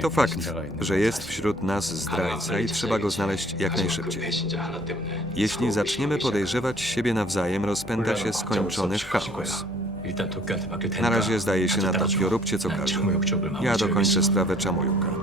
To fakt, że jest wśród nas zdrajca i trzeba go znaleźć jak najszybciej. Jeśli zaczniemy podejrzewać siebie nawzajem, rozpęta się skończony chaos. Na razie zdaje się na tapio, róbcie co każe. Ja dokończę sprawę Czamujuka.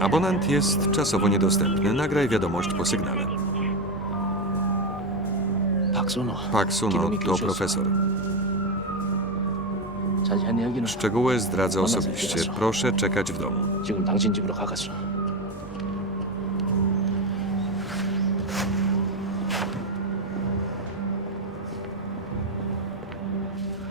Abonent jest czasowo niedostępny. Nagraj wiadomość po sygnale. 박순호 Pak Suno to profesor. 자세한 이야기는 Szczegóły zdradzę osobiście. Proszę czekać w domu. 지금 당신 집으로 가겠어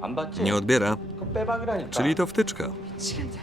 안 받지? Nie odbiera, 그 빼박이라니까. czyli to wtyczka.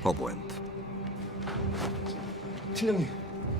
Obłęd. 팀장님.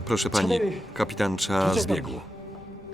Proszę pani, kapitan Cha zbiegł.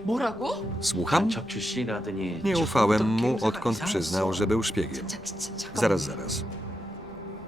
뭐라고? Słucham? 적 출신이라더니 Nie ufałem mu, odkąd przyznał, że był szpiegiem. 자, 자, 자, 잠깐만. Zaraz, zaraz.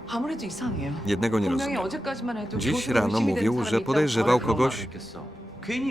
아무래도 이상해요. Jednego nie 분명히 rozumiem. 어제까지만 해도 Dziś 교수로 rano 의심이 된 mówił, 사람이 że 있다고 podejrzewał 하더라고요. kogoś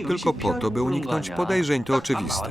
tylko po to, by uniknąć podejrzeń. To oczywiste.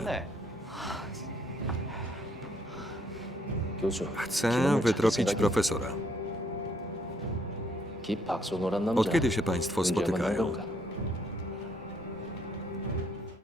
교수 Chcę wytropić profesora. 기 박순호란 남자 Od kiedy się państwo 언제 만난 spotykają? 건가?